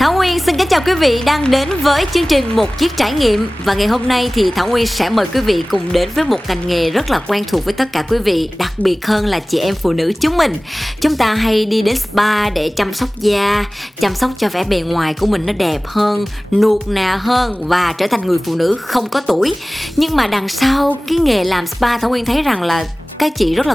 Thảo Nguyên xin kính chào quý vị đang đến với chương trình Một Chiếc Trải Nghiệm. Và ngày hôm nay thì Thảo Nguyên sẽ mời quý vị cùng đến với một ngành nghề rất là quen thuộc với tất cả quý vị Đặc biệt hơn là chị em phụ nữ chúng mình. Chúng ta hay đi đến spa để chăm sóc da Chăm sóc cho vẻ bề ngoài của mình nó đẹp hơn, nuột nà hơn Và trở thành người phụ nữ không có tuổi. Nhưng mà đằng sau cái nghề làm spa Thảo Nguyên thấy rằng là các chị rất là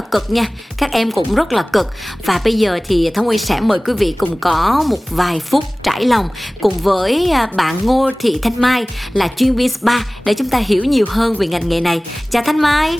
cực nha. Các em cũng rất là cực. Và bây giờ thì thống nguyên sẽ mời quý vị cùng có một vài phút trải lòng cùng với à, bạn ngô thị thanh mai là chuyên viên spa để chúng ta hiểu nhiều hơn về ngành nghề này. Chào thanh mai.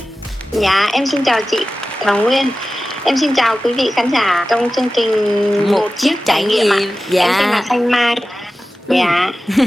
Dạ em xin chào chị thảo nguyên. Em xin chào quý vị khán giả trong chương trình một, một chiếc trải nghiệm, nghiệm. dạ. Em tên là thanh mai. Dạ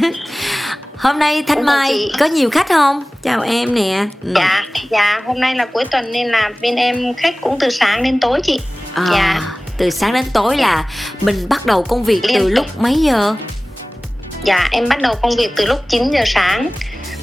hôm nay thanh mai có nhiều khách không? Chào em nè. Ừ. dạ dạ hôm nay là cuối tuần nên là bên em khách cũng từ sáng đến tối chị. À, dạ. từ sáng đến tối dạ. là mình bắt đầu công việc Liên từ lúc mấy giờ? Dạ em bắt đầu công việc từ lúc 9 giờ sáng.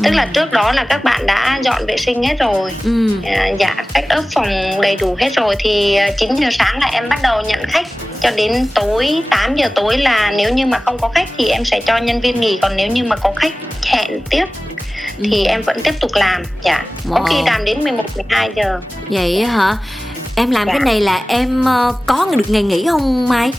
Tức ừ. là trước đó là các bạn đã dọn vệ sinh hết rồi. Ừ. Dạ cách ớp phòng đầy đủ hết rồi thì 9 à, giờ sáng là em bắt đầu nhận khách cho đến tối 8 giờ tối là nếu như mà không có khách thì em sẽ cho nhân viên nghỉ còn nếu như mà có khách hẹn tiếp thì ừ. em vẫn tiếp tục làm dạ wow. có khi làm đến 11 12 giờ vậy hả em làm dạ. cái này là em uh, có được ngày nghỉ không Mai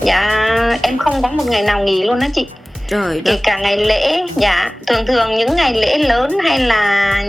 dạ em không có một ngày nào nghỉ luôn đó chị Trời kể cả ngày lễ dạ thường thường những ngày lễ lớn hay là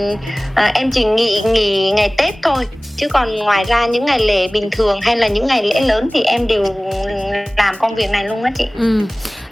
à, em chỉ nghỉ nghỉ ngày tết thôi. Chứ còn ngoài ra những ngày lễ bình thường hay là những ngày lễ lớn thì em đều làm công việc này luôn á chị. Ừ.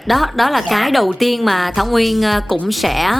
Đó đó là dạ. cái đầu tiên mà thảo nguyên à, cũng sẽ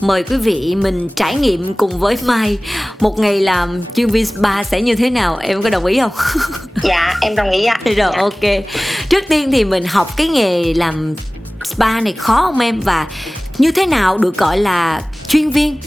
mời quý vị mình trải nghiệm cùng với mai. Một ngày làm chuyên viên spa sẽ như thế nào em có đồng ý không? Dạ em đồng ý ạ. Rồi dạ. ok. Trước tiên thì mình học cái nghề làm spa này khó không em? Và như thế nào được gọi là chuyên viên?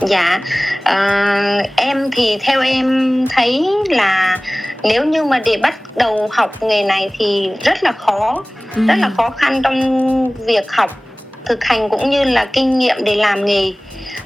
Dạ uh, em thì theo em thấy là nếu như mà để bắt đầu học nghề này thì rất là khó ừ. rất là khó khăn trong việc học thực hành cũng như là kinh nghiệm để làm nghề.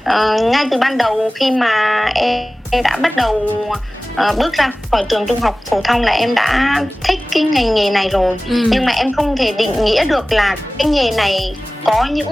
Uh, ngay từ ban đầu khi mà em, em đã bắt đầu uh, bước ra khỏi trường trung học phổ thông là em đã thích cái ngành nghề này rồi ừ. nhưng mà em không thể định nghĩa được là cái nghề này có những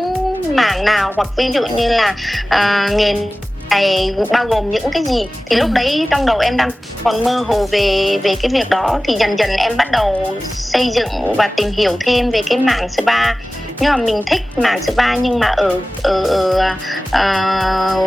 mảng nào hoặc ví dụ như là uh, nghề này bao gồm những cái gì thì ừ. lúc đấy trong đầu em đang còn mơ hồ về về cái việc đó thì dần dần em bắt đầu xây dựng và tìm hiểu thêm về cái mảng spa nhưng mà mình thích mảng spa nhưng mà ở ở, ở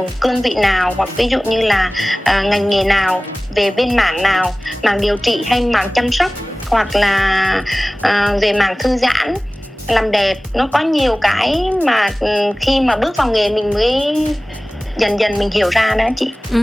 uh, cương vị nào hoặc ví dụ như là uh, ngành nghề nào về bên mảng nào mảng điều trị hay mảng chăm sóc hoặc là uh, về mảng thư giãn làm đẹp nó có nhiều cái mà um, khi mà bước vào nghề mình mới dần dần mình hiểu ra đó chị. Ừ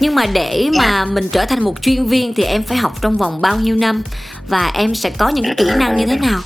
nhưng mà để dạ. mà mình trở thành một chuyên viên thì em phải học trong vòng bao nhiêu năm? Và em sẽ có những kỹ năng như thế nào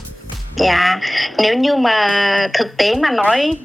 dạ nếu như mà thực tế mà nói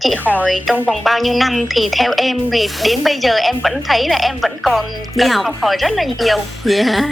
chị hỏi trong vòng bao nhiêu năm thì theo em thì đến bây giờ em vẫn thấy là em vẫn còn cần học. học hỏi rất là nhiều yeah.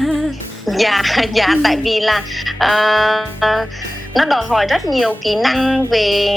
Dạ dạ tại vì là uh, nó đòi hỏi rất nhiều kỹ năng về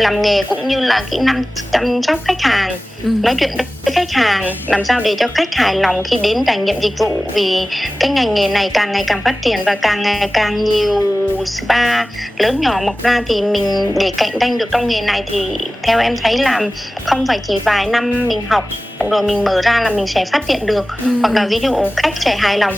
làm nghề cũng như là kỹ năng chăm sóc khách hàng ừ. nói chuyện với khách hàng làm sao để cho khách hài lòng khi đến trải nghiệm dịch vụ vì cái ngành nghề này càng ngày càng phát triển và càng ngày càng nhiều spa lớn nhỏ mọc ra thì mình để cạnh tranh được trong nghề này thì theo em thấy là không phải chỉ vài năm mình học rồi mình mở ra là mình sẽ phát triển được ừ. hoặc là ví dụ khách sẽ hài lòng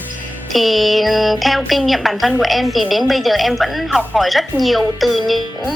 thì ừ, theo kinh nghiệm bản thân của em thì đến bây giờ em vẫn học hỏi rất nhiều từ những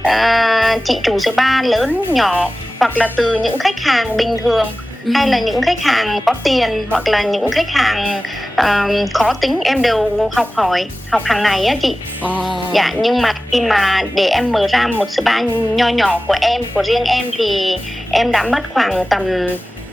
uh, chị chủ spa lớn nhỏ hoặc là từ những khách hàng bình thường ừ. hay là những khách hàng có tiền hoặc là những khách hàng uh, khó tính em đều học hỏi học hàng ngày á chị oh. dạ nhưng mà khi mà để em mở ra một spa nho nhỏ của em của riêng em thì em đã mất khoảng tầm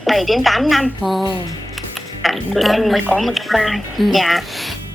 7 đến 8 năm oh à, tụi em mới có một cái vai. Ừ. dạ.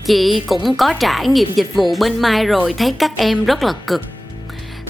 Chị cũng có trải nghiệm dịch vụ bên mai rồi thấy các em rất là cực.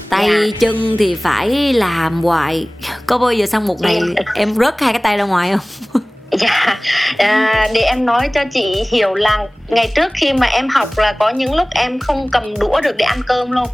Tay dạ. chân thì phải làm hoài. Có bao giờ xong một ngày dạ. em rớt hai cái tay ra ngoài không? Dạ. À, để em nói cho chị hiểu là ngày trước khi mà em học là có những lúc em không cầm đũa được để ăn cơm luôn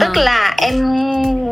Tức là em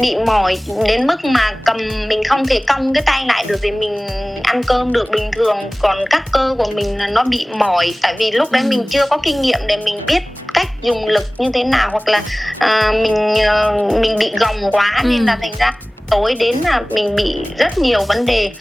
bị mỏi đến mức mà cầm mình không thể cong cái tay lại được để mình ăn cơm được bình thường. Còn các cơ của mình là nó bị mỏi. Tại vì lúc đấy Ừ. mình chưa có kinh nghiệm để mình biết cách dùng lực như thế nào. Hoặc là à, mình ờ, mình bị gồng quá Ừ. nên là thành ra tối đến là mình bị rất nhiều vấn đề.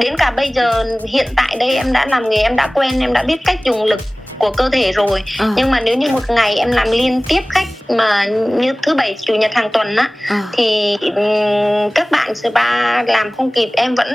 Đến cả bây giờ hiện tại đây em đã làm nghề em đã quen em đã biết cách dùng lực của cơ thể rồi Ờ. nhưng mà nếu như một ngày em làm liên tiếp khách mà như thứ bảy chủ nhật hàng tuần á Ờ. thì các bạn spa làm không kịp em vẫn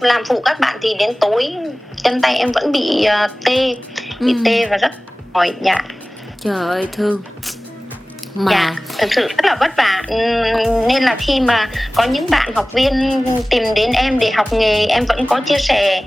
làm phụ các bạn thì đến tối chân tay em vẫn bị ờ, tê bị Ừ. tê và rất mỏi dạ trời ơi thương mà dạ thực sự rất là vất vả nên là khi mà có những bạn học viên tìm đến em để học nghề em vẫn có chia sẻ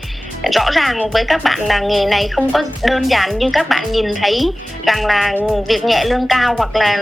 rõ ràng với các bạn là nghề này không có đơn giản như các bạn nhìn thấy rằng là việc nhẹ lương cao hoặc là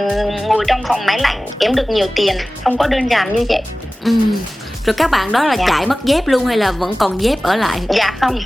ngồi trong phòng máy lạnh kiếm được nhiều tiền không có đơn giản như vậy ừ rồi các bạn đó là Dạ. chạy mất dép luôn hay là vẫn còn dép ở lại? Dạ không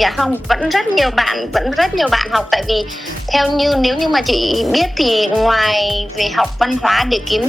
dạ không vẫn rất nhiều bạn vẫn rất nhiều bạn học. Tại vì theo như nếu như mà chị biết thì ngoài về học văn hóa để kiếm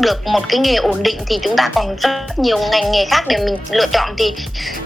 được một cái nghề ổn định thì chúng ta còn rất nhiều ngành nghề khác để mình lựa chọn. Thì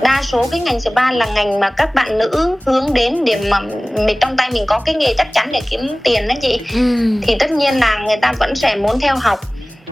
đa số cái ngành spa là ngành mà các bạn nữ hướng đến để mà mình trong tay mình có cái nghề chắc chắn để kiếm tiền đó chị. Ừ. thì tất nhiên là người ta vẫn sẽ muốn theo học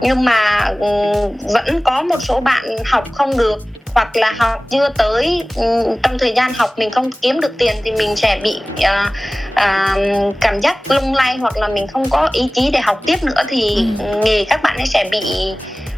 nhưng mà ừm, vẫn có một số bạn học không được hoặc là học chưa tới ừm, trong thời gian học mình không kiếm được tiền thì mình sẽ bị à, à, cảm giác lung lay hoặc là mình không có ý chí để học tiếp nữa thì nghề các bạn ấy sẽ bị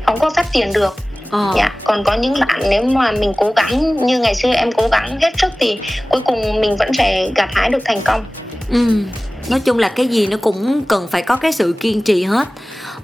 không có phát triển được ờ. dạ còn có những bạn nếu mà mình cố gắng như ngày xưa em cố gắng hết sức thì cuối cùng mình vẫn sẽ gặt hái được thành công ừ. nói chung là cái gì nó cũng cần phải có cái sự kiên trì hết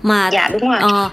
mà dạ đúng rồi. ờ,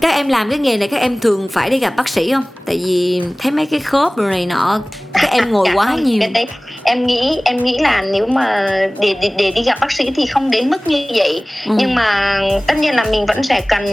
các em làm cái nghề này các em thường phải đi gặp bác sĩ không? Tại vì thấy mấy cái khớp rồi này nọ các em ngồi Dạ quá không, nhiều. cái đấy em nghĩ em nghĩ là nếu mà để để, để đi gặp bác sĩ thì không đến mức như vậy. Ừ. nhưng mà tất nhiên là mình vẫn sẽ cần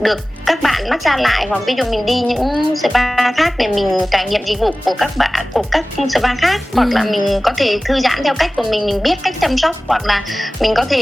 được các bạn massage lại hoặc ví dụ mình đi những spa khác để mình trải nghiệm dịch vụ của các bạn của các spa khác hoặc Ừ. là mình có thể thư giãn theo cách của mình mình biết cách chăm sóc hoặc là mình có thể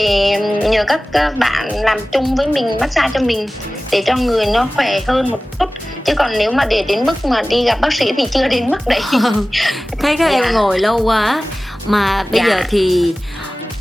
nhờ các bạn làm chung với mình massage cho mình để cho người nó khỏe hơn một chút chứ còn nếu mà để đến mức mà đi gặp bác sĩ thì chưa đến mức đấy thấy các Dạ. em ngồi lâu quá mà bây Dạ. giờ thì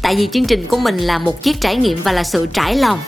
tại vì chương trình của mình là một chiếc trải nghiệm và là sự trải lòng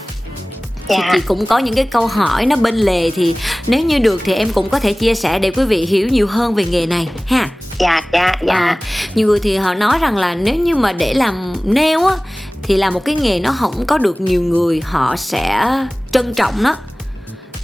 thì Dạ. chị cũng có những cái câu hỏi nó bên lề thì nếu như được thì em cũng có thể chia sẻ để quý vị hiểu nhiều hơn về nghề này ha dạ dạ dạ À, nhiều người thì họ nói rằng là nếu như mà để làm nail á thì là một cái nghề nó không có được nhiều người họ sẽ trân trọng nó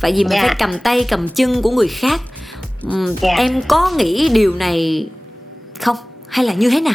tại vì mình Dạ. phải cầm tay cầm chân của người khác Ừm, Dạ. em có nghĩ điều này không hay là như thế nào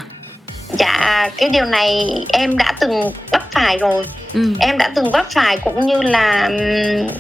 dạ cái điều này em đã từng vấp phải rồi ừ. em đã từng vấp phải cũng như là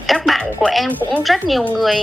các bạn của em cũng rất nhiều người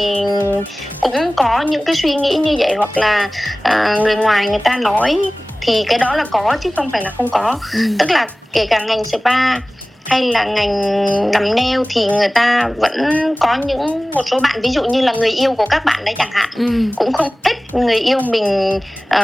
cũng có những cái suy nghĩ như vậy hoặc là à, người ngoài người ta nói thì cái đó là có chứ không phải là không có Ừ. tức là kể cả ngành spa hay là ngành làm nail thì người ta vẫn có những một số bạn ví dụ như là người yêu của các bạn đấy chẳng hạn Ừ. cũng không thích người yêu mình ờ,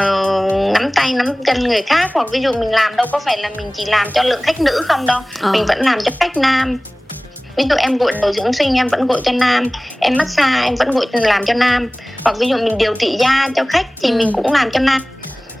nắm tay nắm chân người khác hoặc ví dụ mình làm đâu có phải là mình chỉ làm cho lượng khách nữ không đâu Ờ. mình vẫn làm cho khách nam ví dụ em gội đầu dưỡng sinh em vẫn gội cho nam em massage em vẫn gội làm cho nam hoặc ví dụ mình điều trị da cho khách thì Ừ. mình cũng làm cho nam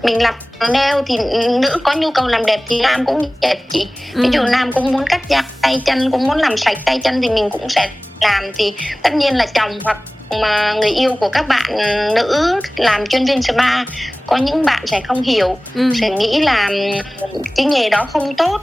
mình làm nail thì nữ có nhu cầu làm đẹp thì nam cũng đẹp chị ví dụ Ừ. nam cũng muốn cắt da tay chân cũng muốn làm sạch tay chân thì mình cũng sẽ làm thì tất nhiên là chồng hoặc mà người yêu của các bạn nữ làm chuyên viên spa có những bạn sẽ không hiểu Ừ. sẽ nghĩ là ừm, cái nghề đó không tốt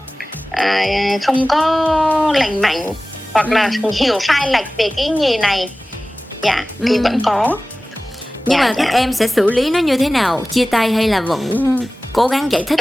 à, không có lành mạnh hoặc là Ừ. hiểu sai lệch về cái nghề này dạ thì Ừ. vẫn có nhưng Dạ, mà các dạ. em sẽ xử lý nó như thế nào chia tay hay là vẫn cố gắng giải thích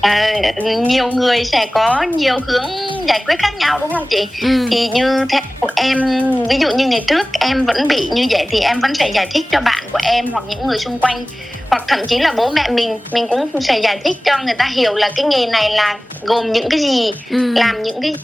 à, nhiều người sẽ có nhiều hướng giải quyết khác nhau đúng không chị ừ. thì như của em ví dụ như ngày trước em vẫn bị như vậy thì em vẫn sẽ giải thích cho bạn của em hoặc những người xung quanh hoặc thậm chí là bố mẹ mình mình cũng sẽ giải thích cho người ta hiểu là cái nghề này là gồm những cái gì Ừ. làm những cái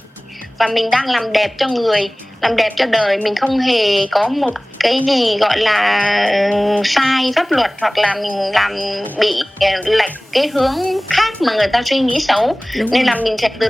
và mình đang làm đẹp cho người làm đẹp cho đời. Mình không hề có một cái gì gọi là sai pháp luật hoặc là mình làm bị lệch cái hướng khác mà người ta suy nghĩ xấu. Đúng nên rồi. là mình sẽ từ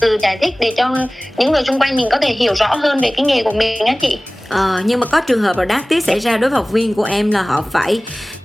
từ giải thích để cho những người xung quanh mình có thể hiểu rõ hơn về cái nghề của mình á chị. Ờ, nhưng mà có trường hợp là đáng tiếc xảy ra đối với học viên của em là họ phải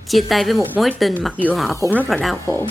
chia tay với một mối tình mặc dù họ cũng rất là đau khổ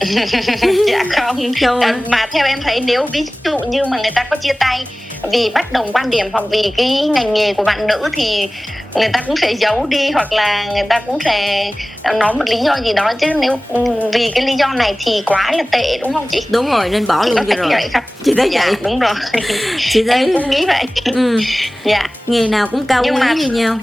dạ không. À, mà theo em thấy nếu ví dụ như mà người ta có chia tay vì bất đồng quan điểm hoặc vì cái ngành nghề của bạn nữ thì người ta cũng sẽ giấu đi hoặc là người ta cũng sẽ nói một lý do gì đó. Chứ nếu ừ, vì cái lý do này thì quá là tệ đúng không chị? Đúng rồi nên bỏ Chị luôn cho rồi. không? chị thấy dạ vậy. đúng rồi. Chị thấy em cũng nghĩ vậy. Ừ, dạ. Nghề nào cũng cao Nhưng quý mà- như nhau.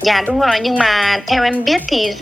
Dạ đúng rồi. Nhưng mà theo em biết thì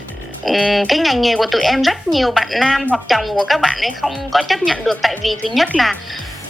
cái ngành nghề của tụi em rất nhiều bạn nam hoặc chồng của các bạn ấy không có chấp nhận được. Tại vì thứ nhất là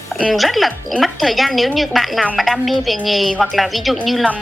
ừm, rất là mất thời gian. Nếu như bạn nào mà đam mê về nghề hoặc là ví dụ như là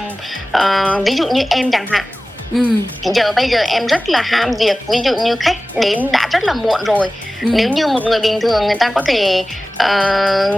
ờ, ví dụ như em chẳng hạn. Ừ, giờ bây giờ em rất là ham việc. Ví dụ như khách đến đã rất là muộn rồi. Ừ. nếu như một người bình thường người ta có thể ờ,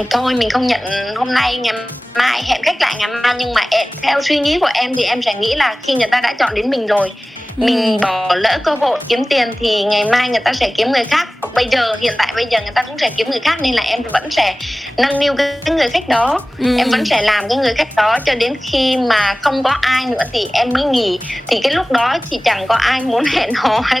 thôi mình không nhận hôm nay ngày mai hẹn khách lại ngày mai. Nhưng mà em, theo suy nghĩ của em thì em sẽ nghĩ là khi người ta đã chọn đến mình rồi Ừ. mình bỏ lỡ cơ hội kiếm tiền thì ngày mai người ta sẽ kiếm người khác. Hoặc bây giờ hiện tại bây giờ người ta cũng sẽ kiếm người khác nên là em vẫn sẽ nâng niu cái cái người khách đó. Ừ. em vẫn sẽ làm cái người khách đó cho đến khi mà không có ai nữa thì em mới nghỉ. Thì cái lúc đó thì chẳng có ai muốn hẹn hò hay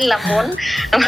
là muốn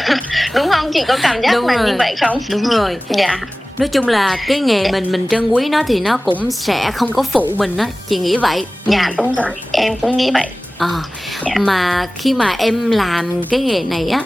đúng không? Chị có cảm giác Đúng là rồi. như vậy không? Đúng rồi. Dạ. Nói chung là cái nghề mình mình trân quý nó thì nó cũng sẽ không có phụ mình á. Chị nghĩ vậy. Dạ đúng rồi. Em cũng nghĩ vậy Ờ, Dạ. mà khi mà em làm cái nghề này á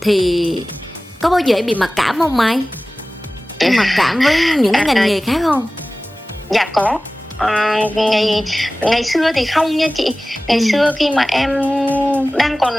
thì có bao giờ em bị mặc cảm không Mai? Em mặc cảm với những cái ngành À, nghề khác không? dạ có à, ngày ngày xưa thì không nha chị ngày Ừ. xưa khi mà em đang còn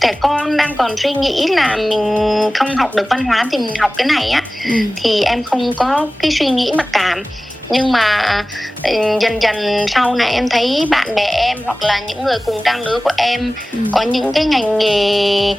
trẻ con đang còn suy nghĩ là mình không học được văn hóa thì mình học cái này á Ừ. thì em không có cái suy nghĩ mặc cảm nhưng mà ừ, dần dần sau này em thấy bạn bè em hoặc là những người cùng trang lứa của em Ừ. có những cái ngành nghề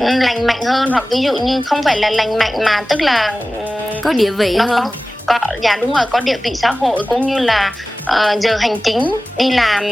lành mạnh hơn hoặc ví dụ như không phải là lành mạnh mà tức là ừm, Có địa vị nó hơn. có có dạ đúng rồi có địa vị xã hội cũng như là ờ, giờ hành chính đi làm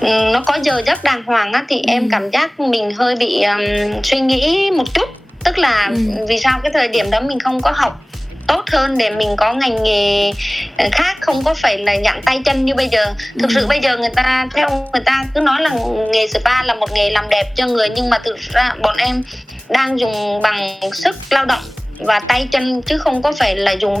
ừm, nó có giờ giấc đàng hoàng á thì Ừ. em cảm giác mình hơi bị ừm, suy nghĩ một chút tức là Ừ. vì sao cái thời điểm đó mình không có học tốt hơn để mình có ngành nghề ờ, khác không có phải là dặn tay chân như bây giờ. Thực Ừ. sự bây giờ người ta theo người ta cứ nói là nghề spa là một nghề làm đẹp cho người nhưng mà thực ra bọn em đang dùng bằng sức lao động và tay chân chứ không có phải là dùng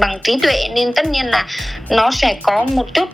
bằng trí tuệ. Nên tất nhiên là nó sẽ có một chút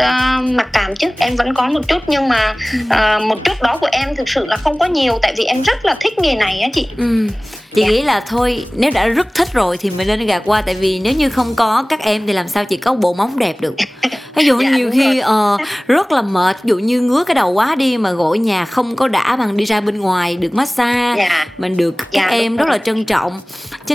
uh, mặc cảm chứ em vẫn có một chút. Nhưng mà uh, một chút đó của em thực sự là không có nhiều tại vì em rất là thích nghề này á chị. Ừ. Chị Dạ. nghĩ là thôi nếu đã rất thích rồi thì mình nên gạt qua tại vì nếu như không có các em thì làm sao chị có bộ móng đẹp được. Ví dụ Dạ, nhiều khi ờ, rất là mệt, ví dụ như ngứa cái đầu quá đi mà gội nhà không có đã bằng đi ra bên ngoài được massage, dạ mình được các Dạ, em rất rồi. là trân trọng. Cho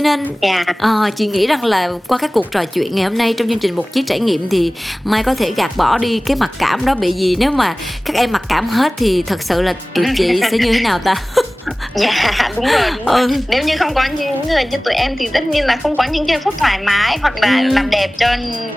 nên dạ Ờ, chị nghĩ rằng là qua các cuộc trò chuyện ngày hôm nay trong chương trình một chiếc trải nghiệm thì Mai có thể gạt bỏ đi cái mặc cảm đó bị gì nếu mà các em mặc cảm hết thì thật sự là tụi chị sẽ như thế nào ta? dạ đúng rồi đúng rồi Ừ. nếu như không có những người như tụi em thì tất nhiên là không có những giây phút thoải mái hoặc là Ừ. làm đẹp cho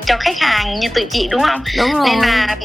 cho khách hàng như tụi chị đúng không Đúng rồi. nên là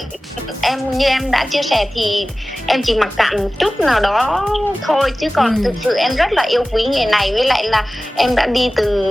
em như em đã chia sẻ thì em chỉ mặc cảm chút nào đó thôi chứ còn Ừ. thực sự em rất là yêu quý nghề này với lại là em đã đi từ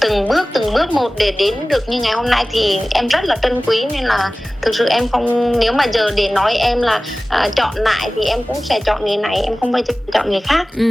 từng bước từng bước một để đến được như ngày hôm nay thì em rất là trân quý nên là thực sự em không nếu mà giờ để nói em là à, chọn lại thì em cũng sẽ chọn nghề này em không bao giờ chọn nghề khác Ừ.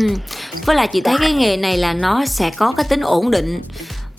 Với lại chị thấy cái nghề này là nó sẽ có cái tính ổn định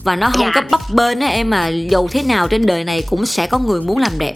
và nó không Dạ. có bấp bênh á em mà dầu thế nào trên đời này cũng sẽ có người muốn làm đẹp.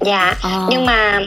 dạ Ờ. nhưng mà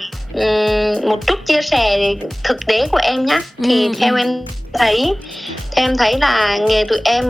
một chút chia sẻ thực tế của em nhé thì Ừ, theo ừ. em thấy theo em thấy là nghề tụi em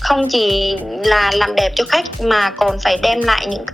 không chỉ là làm đẹp cho khách mà còn phải đem lại những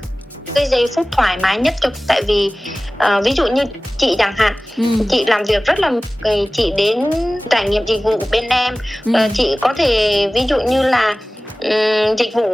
cái giây phút thoải mái nhất cho tại vì ờ, ví dụ như chị chẳng hạn Ừ. chị làm việc rất là người chị đến trải nghiệm dịch vụ bên em Ừ. Ờ, chị có thể ví dụ như là ừm, dịch vụ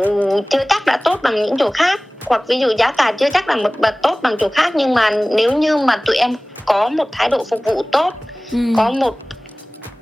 chưa chắc đã tốt bằng những chỗ khác hoặc ví dụ giá cả chưa chắc là một bậc tốt bằng chỗ khác nhưng mà nếu như mà tụi em có một thái độ phục vụ tốt Ừ. có một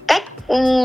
cách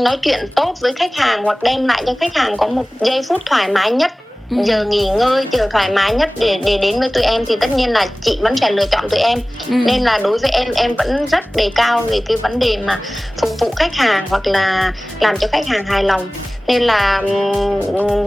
nói chuyện tốt với khách hàng hoặc đem lại cho khách hàng có một giây phút thoải mái nhất ừ. giờ nghỉ ngơi giờ thoải mái nhất để để đến với tụi em thì tất nhiên là chị vẫn sẽ lựa chọn tụi em ừ. nên là đối với em em vẫn rất đề cao về cái vấn đề mà phục vụ khách hàng hoặc là làm cho khách hàng hài lòng nên là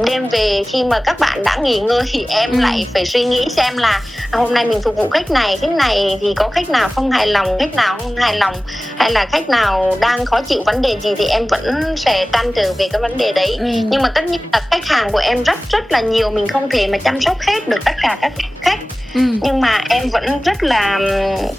đêm về khi mà các bạn đã nghỉ ngơi thì em ừ. lại phải suy nghĩ xem là hôm nay mình phục vụ khách này khách này thì có khách nào không hài lòng khách nào không hài lòng hay là khách nào đang khó chịu vấn đề gì thì em vẫn sẽ trăn trở về cái vấn đề đấy ừ. nhưng mà tất nhiên là khách hàng của em rất rất là nhiều mình không thể mà chăm sóc hết được tất cả các khách ừ. nhưng mà em vẫn rất là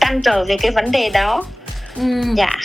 trăn trở về cái vấn đề đó ừ. dạ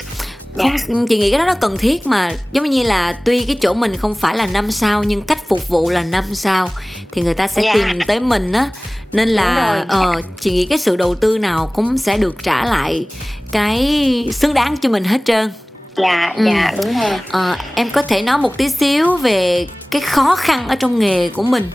không dạ. chị nghĩ cái đó nó cần thiết mà giống như là tuy cái chỗ mình không phải là năm sao nhưng cách phục vụ là năm sao thì người ta sẽ yeah. Dạ. tìm tới mình á nên là ờ chị nghĩ cái sự đầu tư nào cũng sẽ được trả lại cái xứng đáng cho mình hết trơn dạ ừ. dạ đúng rồi ờ, em có thể nói một tí xíu về cái khó khăn ở trong nghề của mình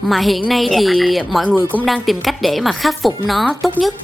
mà hiện nay dạ. thì mọi người cũng đang tìm cách để mà khắc phục nó tốt nhất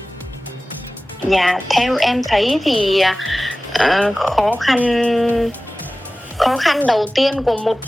dạ theo em thấy thì uh, khó khăn khó khăn đầu tiên của một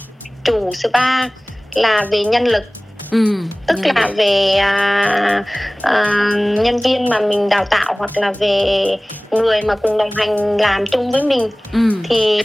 chủ spa là về nhân lực. Ừ, tức là về à, à, nhân viên mà mình đào tạo hoặc là về người mà cùng đồng hành làm chung với mình. Ừ. thì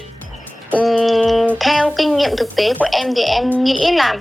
um, theo kinh nghiệm thực tế của em thì em nghĩ là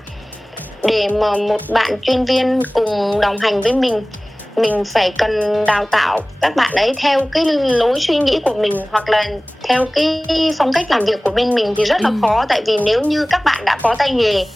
để mà một bạn chuyên viên cùng đồng hành với mình mình phải cần đào tạo các bạn ấy theo cái lối suy nghĩ của mình hoặc là theo cái phong cách làm việc của bên mình thì rất là ừ. khó tại vì nếu như các bạn đã có tay nghề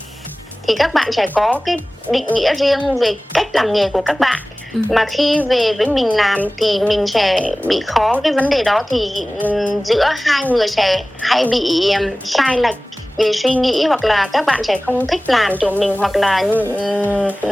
thì các bạn sẽ có cái định nghĩa riêng về cách làm nghề của các bạn ừ. mà khi về với mình làm thì mình sẽ bị khó cái vấn đề đó thì giữa hai người sẽ hay bị sai lệch về suy nghĩ hoặc là các bạn sẽ không thích làm chỗ mình hoặc là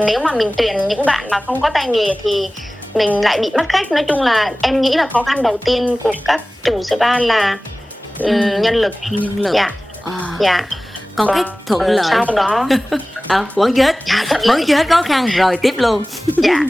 nếu mà mình tuyển những bạn mà không có tay nghề thì mình lại bị mất khách. Nói chung là em nghĩ là khó khăn đầu tiên của các chủ spa là ừ. nhân lực. Nhân lực. Dạ. À. dạ. Còn cái thuận lợi. sau đó à, vẫn chết. Dạ, vẫn chết khó khăn. Rồi tiếp luôn. Dạ.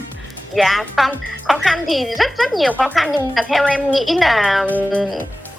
Dạ không khó khăn thì rất rất nhiều khó khăn nhưng mà theo em nghĩ là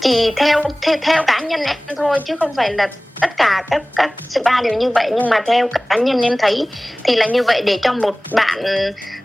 chỉ theo theo, theo cá nhân em thôi chứ không phải là tất cả các các spa đều như vậy. Nhưng mà theo cá nhân em thấy thì là như vậy để cho một bạn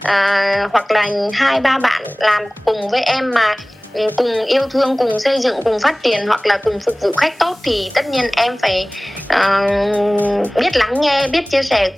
à, hoặc là hai ba bạn làm cùng với em mà cùng yêu thương cùng xây dựng cùng phát triển hoặc là cùng phục vụ khách tốt thì tất nhiên em phải uh, biết lắng nghe biết chia sẻ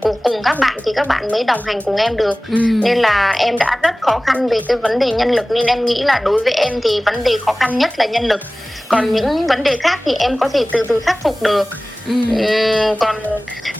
cùng, cùng các bạn thì các bạn mới đồng hành cùng em được ừ. nên là em đã rất khó khăn về cái vấn đề nhân lực nên em nghĩ là đối với em thì vấn đề khó khăn nhất là nhân lực còn ừ. những vấn đề khác thì em có thể từ từ khắc phục được ừ. um, còn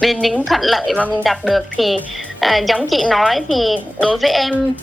về những thuận lợi mà mình đạt được thì uh, giống chị nói thì đối với em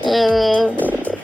um,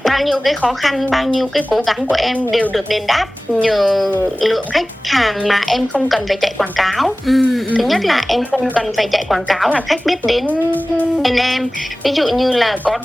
bao nhiêu cái khó khăn bao nhiêu cái cố gắng của em đều được đền đáp nhờ lượng khách hàng mà em không cần phải chạy quảng cáo ừ, ừ, thứ nhất ừ. là em không cần phải chạy quảng cáo là khách biết đến bên em ví dụ như là có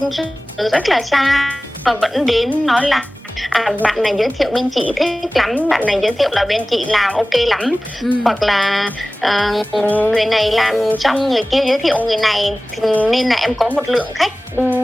rất là xa và vẫn đến nói là à, bạn này giới thiệu bên chị thích lắm bạn này giới thiệu là bên chị làm ok lắm ừ. hoặc là uh, người này làm xong người kia giới thiệu người này thì nên là em có một lượng khách um,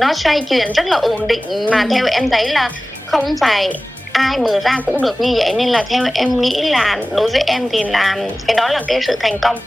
nó xoay chuyển rất là ổn định mà ừ. theo em thấy là không phải ai mở ra cũng được như vậy. Nên là theo em nghĩ là đối với em thì là cái đó là cái sự thành công.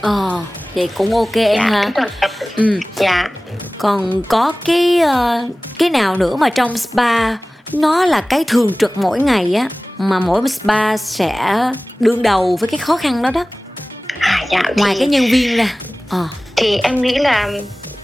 Ờ vậy cũng ok em dạ, ha. ừ. Dạ. Còn có cái uh, cái nào nữa mà trong spa nó là cái thường trực mỗi ngày á mà mỗi spa sẽ đương đầu với cái khó khăn đó đó? À, dạ, ngoài thì, cái nhân viên ra. À. thì em nghĩ là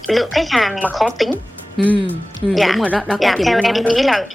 lượng khách hàng mà khó tính ừ, ừ dạ, đúng rồi đó đó dạ, theo em đó. nghĩ là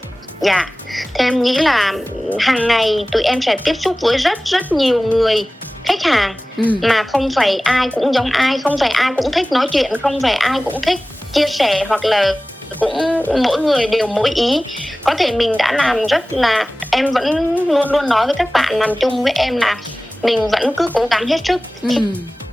dạ theo em nghĩ là hàng ngày tụi em sẽ tiếp xúc với rất rất nhiều người khách hàng ừ. mà không phải ai cũng giống ai không phải ai cũng thích nói chuyện không phải ai cũng thích chia sẻ hoặc là cũng mỗi người đều mỗi ý có thể mình đã làm rất là em vẫn luôn luôn nói với các bạn làm chung với em là mình vẫn cứ cố gắng hết sức ừ.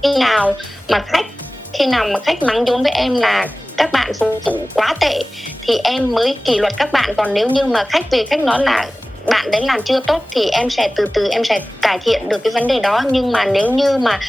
khi nào mà khách khi nào mà khách mắng vốn với em là các bạn phục vụ quá tệ thì em mới kỷ luật các bạn. Còn nếu như mà khách về khách nói là bạn đấy làm chưa tốt thì em sẽ từ từ em sẽ cải thiện được cái vấn đề đó. Nhưng mà nếu như mà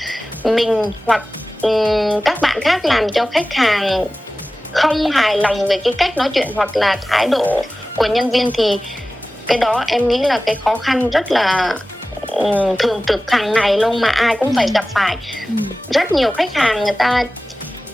mình hoặc um, các bạn khác làm cho khách hàng không hài lòng về cái cách nói chuyện hoặc là thái độ của nhân viên thì cái đó em nghĩ là cái khó khăn rất là ừ, thường trực hàng ngày luôn mà ai cũng phải gặp phải. Ừ. rất nhiều khách hàng người ta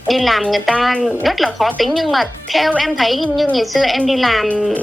đi làm người ta rất là khó tính nhưng mà theo em thấy như ngày xưa em đi làm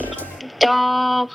cho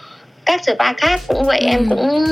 các spa khác cũng vậy Ừ. em cũng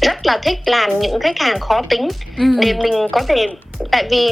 rất là thích làm những khách hàng khó tính Ừ. để mình có thể tại vì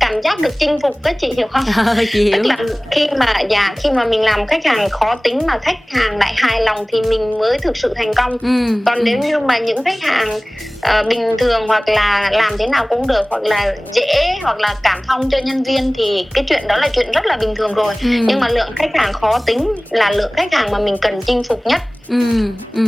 cảm giác được chinh phục các chị hiểu không Ờ, chị hiểu tức là khi mà dạ khi mà mình làm khách hàng khó tính mà khách hàng lại hài lòng thì mình mới thực sự thành công ừ. còn ừ. nếu như mà những khách hàng ờ, bình thường hoặc là làm thế nào cũng được hoặc là dễ hoặc là cảm thông cho nhân viên thì cái chuyện đó là chuyện rất là bình thường rồi Ừ. nhưng mà lượng khách hàng khó tính là lượng khách hàng mà mình cần chinh phục nhất ừ. Ừ.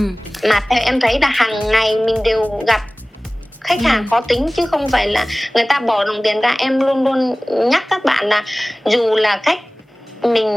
mà theo em thấy là hàng ngày mình đều gặp khách hàng Ừ. khó tính chứ không phải là người ta bỏ đồng tiền ra em luôn luôn nhắc các bạn là dù là khách mình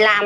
làm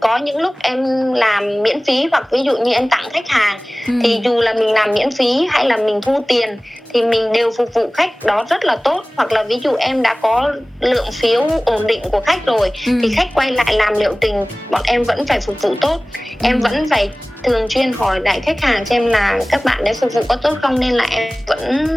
có những lúc em làm miễn phí hoặc ví dụ như em tặng khách hàng Ừ. thì dù là mình làm miễn phí hay là mình thu tiền thì mình đều phục vụ khách đó rất là tốt hoặc là ví dụ em đã có lượng phiếu ổn định của khách rồi Ừ. thì khách quay lại làm liệu trình bọn em vẫn phải phục vụ tốt em Ừ. vẫn phải thường xuyên hỏi lại khách hàng xem là các bạn đấy phục vụ có tốt không nên là em vẫn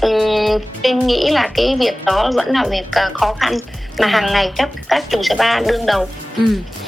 um, em nghĩ là cái việc đó vẫn là việc ờ, khó khăn mà hàng ngày các các chủ spa đương đầu ừ.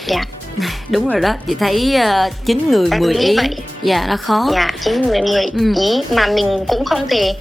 dạ đúng rồi đó chị thấy uh, 9 người Em 10 nghĩ ý vậy. dạ nó khó dạ chín người mười Ừ. ý mà mình cũng không thể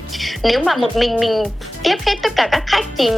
nếu mà một mình mình tiếp hết tất cả các khách thì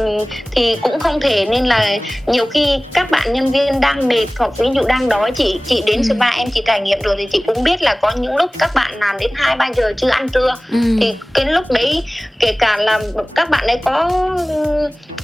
thì cũng không thể nên là nhiều khi các bạn nhân viên đang mệt hoặc ví dụ đang đói chị chị đến Ừ. spa em chị trải nghiệm rồi thì chị cũng biết là có những lúc các bạn làm đến hai ba giờ chưa ăn trưa ừ. thì cái lúc đấy kể cả là các bạn ấy có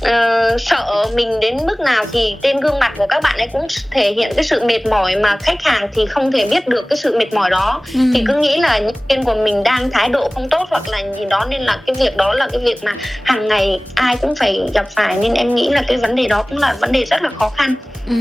ờ, sợ mình đến mức nào thì trên gương mặt của các bạn ấy cũng thể hiện cái sự mệt mỏi mà khách hàng thì không thể biết được cái sự mệt mỏi đó Ừ. thì cứ nghĩ là nhân viên của mình đang thái độ không tốt hoặc là gì đó nên là cái việc đó là cái việc mà hàng ngày ai cũng phải gặp phải nên em nghĩ là cái vấn đề đó cũng là vấn đề rất là khó khăn Ừ.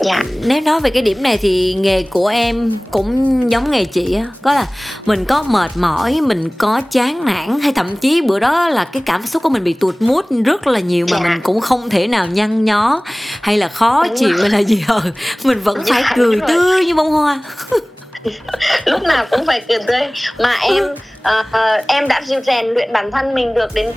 dạ. Nếu nói về cái điểm này thì nghề của em cũng giống nghề chị á. Có là mình có mệt mỏi mình có chán nản hay thậm chí bữa đó là cái cảm xúc của mình bị tụt mút rất là nhiều mà Dạ. mình cũng không thể nào nhăn nhó hay là khó Đúng chịu rồi. hay là gì. Ờ mình vẫn Dạ, phải cười tươi như bông hoa. Lúc nào cũng phải cười tươi. Mà em ờ, em đã rèn luyện bản thân mình được đến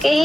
cái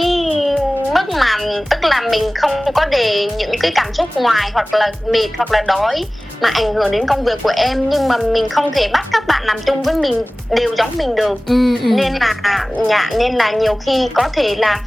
mức mà tức là mình không có để những cái cảm xúc ngoài hoặc là mệt hoặc là đói mà ảnh hưởng đến công việc của em nhưng mà mình không thể bắt các bạn làm chung với mình đều giống mình được ừ, ừ. nên là dạ nên là nhiều khi có thể là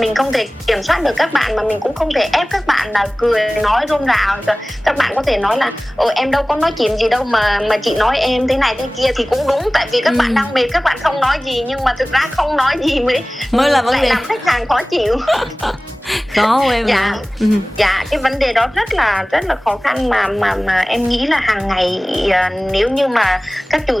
mình không thể kiểm soát được các bạn mà mình cũng không thể ép các bạn là cười nói rôm rồi các bạn có thể nói là ồ em đâu có nói chuyện gì đâu mà mà chị nói em thế này thế kia thì cũng đúng tại vì các Ừ. bạn đang mệt các bạn không nói gì nhưng mà thực ra không nói gì mới Mới là vấn lại đề. làm khách hàng khó chịu khó của em Dạ. ừ. dạ cái vấn đề đó rất là rất là khó khăn mà mà mà em nghĩ là hàng ngày à, nếu như mà các chủ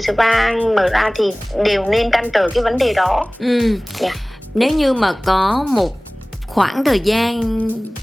spa mở ra thì đều nên trăn trở cái vấn đề đó Ừ. Dạ. Nếu như mà có một khoảng thời gian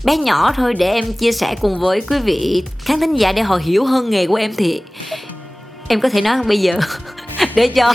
bé nhỏ thôi để em chia sẻ cùng với quý vị khán thính giả để họ hiểu hơn nghề của em thì em có thể nói bây giờ để cho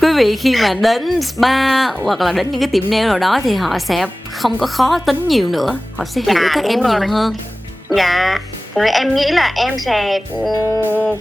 quý vị khi mà đến spa hoặc là đến những cái tiệm nail nào đó thì họ sẽ không có khó tính nhiều nữa. Họ sẽ hiểu Dạ, các em rồi. nhiều hơn. Dạ, rồi em nghĩ là em sẽ ừ,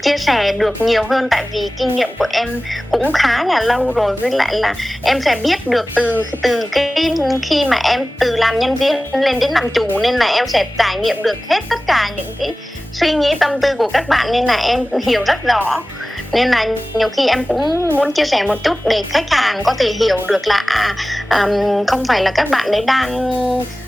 chia sẻ được nhiều hơn tại vì kinh nghiệm của em cũng khá là lâu rồi. Với lại là em sẽ biết được từ từ cái khi mà em từ làm nhân viên lên đến làm chủ nên là em sẽ trải nghiệm được hết tất cả những cái suy nghĩ tâm tư của các bạn nên là em hiểu rất rõ. Nên là nhiều khi em cũng muốn chia sẻ một chút để khách hàng có thể hiểu được là à, um, không phải là các bạn đấy đang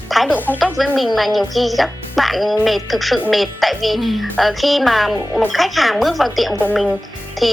thái độ không tốt với mình mà nhiều khi các bạn mệt thực sự mệt tại vì Ừ. ờ, khi mà một khách hàng bước vào tiệm của mình thì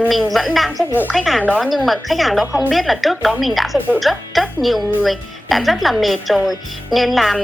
mình vẫn đang phục vụ khách hàng đó nhưng mà khách hàng đó không biết là trước đó mình đã phục vụ rất rất nhiều người đã Ừ. rất là mệt rồi nên là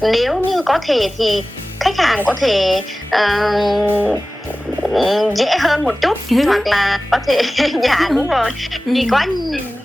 nếu như có thể thì khách hàng có thể uh, dễ hơn một chút hoặc là có thể dạ đúng rồi. Thì Ừ. có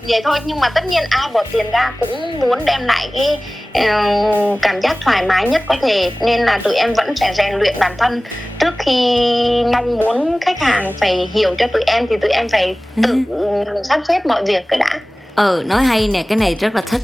vậy thôi nhưng mà tất nhiên ai bỏ tiền ra cũng muốn đem lại cái ờ, cảm giác thoải mái nhất có thể. Nên là tụi em vẫn sẽ rèn luyện bản thân trước khi mong muốn khách hàng phải hiểu cho tụi em thì tụi em phải tự sắp xếp mọi việc cái đã. Ờ nói hay nè cái này rất là thích.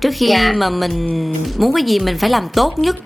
Trước khi Dạ. mà mình muốn cái gì mình phải làm tốt nhất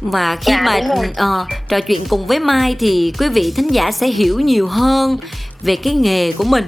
và khi Dạ, mà ờ, trò chuyện cùng với mai thì quý vị thính giả sẽ hiểu nhiều hơn về cái nghề của mình.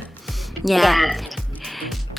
Dạ, dạ.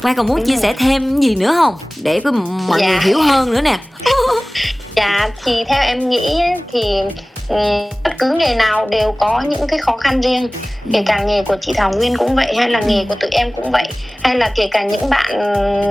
Mai còn muốn Đúng chia rồi. sẻ thêm gì nữa không? Để mọi Dạ. người hiểu hơn nữa nè. Dạ thì theo em nghĩ thì bất cứ nghề nào đều có những cái khó khăn riêng kể cả nghề của chị Thảo Nguyên cũng vậy hay là nghề của tụi em cũng vậy hay là kể cả những bạn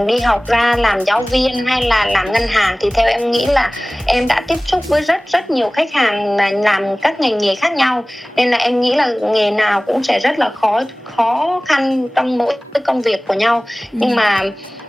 đi học ra làm giáo viên hay là làm ngân hàng thì theo em nghĩ là em đã tiếp xúc với rất rất nhiều khách hàng là làm các ngành nghề khác nhau. Nên là em nghĩ là nghề nào cũng sẽ rất là khó khó khăn trong mỗi công việc của nhau. Nhưng mà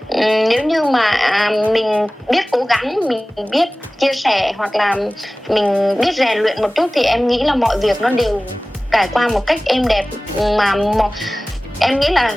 nếu như mà à, mình biết cố gắng mình biết chia sẻ hoặc là mình biết rèn luyện một chút thì em nghĩ là mọi việc nó đều trải qua một cách êm đẹp mà một em nghĩ là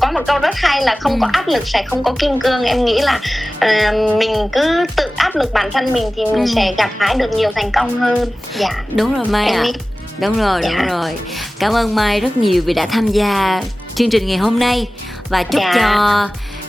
có một câu rất hay là không Ừ. có áp lực sẽ không có kim cương em nghĩ là à, mình cứ tự áp lực bản thân mình thì mình Ừ. sẽ gặt hái được nhiều thành công hơn dạ đúng rồi mai ạ nghĩ đúng rồi đúng Dạ. rồi cảm ơn mai rất nhiều vì đã tham gia chương trình ngày hôm nay và chúc Dạ. cho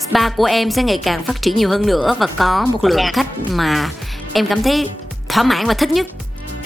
spa của em sẽ ngày càng phát triển nhiều hơn nữa và có một lượng Dạ. khách mà em cảm thấy thỏa mãn và thích nhất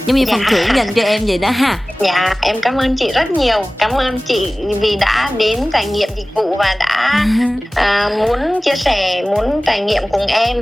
giống như Dạ. phần thưởng dành cho em vậy đó ha Dạ, em cảm ơn chị rất nhiều. Cảm ơn chị vì đã đến trải nghiệm dịch vụ và đã à, muốn chia sẻ, muốn trải nghiệm cùng em.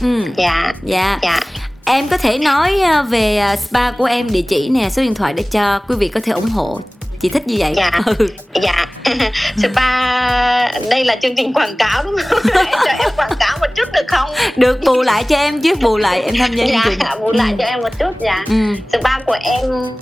ừ. Dạ, dạ dạ. em có thể nói à, về à, spa của em địa chỉ nè số điện thoại để cho quý vị có thể ủng hộ chị thích như vậy Dạ. ừ. Dạ, spa đây là chương trình quảng cáo đúng không? Cho em quảng cáo một chút được không? được bù lại cho em chứ bù lại em tham gia chương trình Dạ, bù lại Ừ. cho em một chút dạ. ừ. Spa của em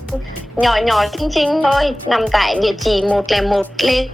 nhỏ nhỏ xinh xinh thôi, nằm tại địa chỉ 101 Lê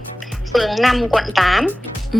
phường 5 quận 8. ừ.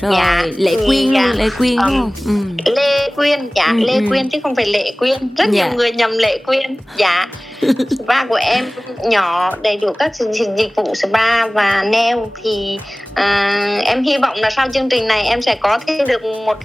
Rồi Dạ, lệ thì, quyên dạ, luôn lệ quyên đúng không? Ừ. Lê Quyên dạ Ừ, Lê. Quyên chứ không phải Lệ Quyên. Rất Dạ. nhiều người nhầm Lệ Quyên dạ. Spa của em nhỏ đầy đủ các dịch, dịch vụ spa và nail thì à, em hy vọng là sau chương trình này em sẽ có thêm được một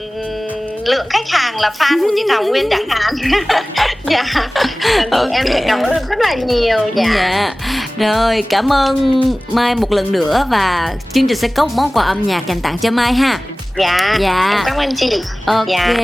lượng khách hàng là fan của chị Thảo Nguyên chẳng hạn. Dạ. Thì em sẽ cảm ơn rất là nhiều dạ. Dạ. Rồi cảm ơn mai một lần nữa và chương trình sẽ có một món quà âm nhạc dành tặng cho mai ha? Dạ, Dạ. em cảm ơn chị. Ok. Dạ.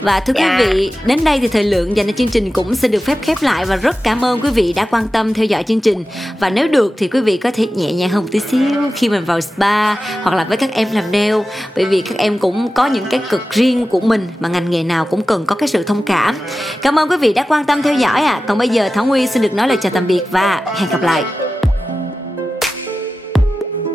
Và thưa Dạ. quý vị đến đây thì thời lượng dành cho chương trình cũng sẽ được phép khép lại và rất cảm ơn quý vị đã quan tâm theo dõi chương trình. Và nếu được thì quý vị có thể nhẹ nhàng hơn một tí xíu khi mình vào spa hoặc là với các em làm nail. Bởi vì các em cũng có những cái cực riêng của mình mà ngành nghề nào cũng cần có cái sự thông cảm. Cảm ơn quý vị đã quan tâm theo dõi ạ. À. còn bây giờ Thảo Nguyên xin được nói lời chào tạm biệt và hẹn gặp lại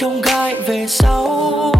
trông gai về sau.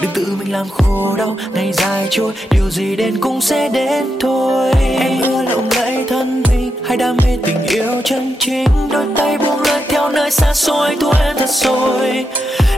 Đừng tự mình làm khổ đau, ngày dài trôi. Điều gì đến cũng sẽ đến thôi. Em ưa lộng lẫy thân mình, hay đam mê tình yêu chân chính. Đôi tay buông lơi theo nơi xa xôi thu em thật rồi.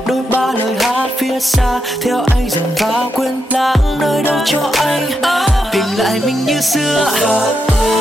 Đôi ba lời hát phía xa, theo anh dần vào quên lãng nơi đâu cho anh. Tìm lại mình như xưa.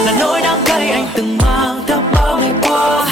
Là nỗi đắng cay anh từng mang theo bao ngày qua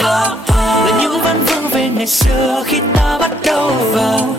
là những văn vương về ngày xưa khi ta bắt đầu vào.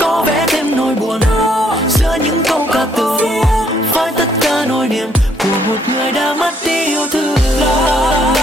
Có vẻ thêm nỗi buồn giữa những câu ca từ. Với tất cả nỗi niềm của một người đã mất đi yêu thương.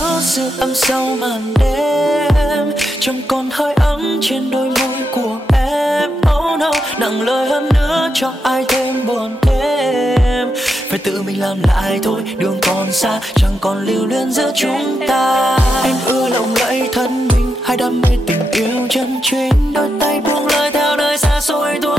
Còn sự âm sâu màn đêm. Chẳng còn hơi ấm trên đôi môi của em. Oh no, nặng lời hơn nữa cho ai thêm buồn thêm. Phải tự mình làm lại thôi, đường còn xa, chẳng còn lưu luyến giữa chúng ta. Em ưa lòng lẫy thân mình, hay đam mê tình yêu chân chính. Đôi tay buông lời theo nơi xa xôi thôi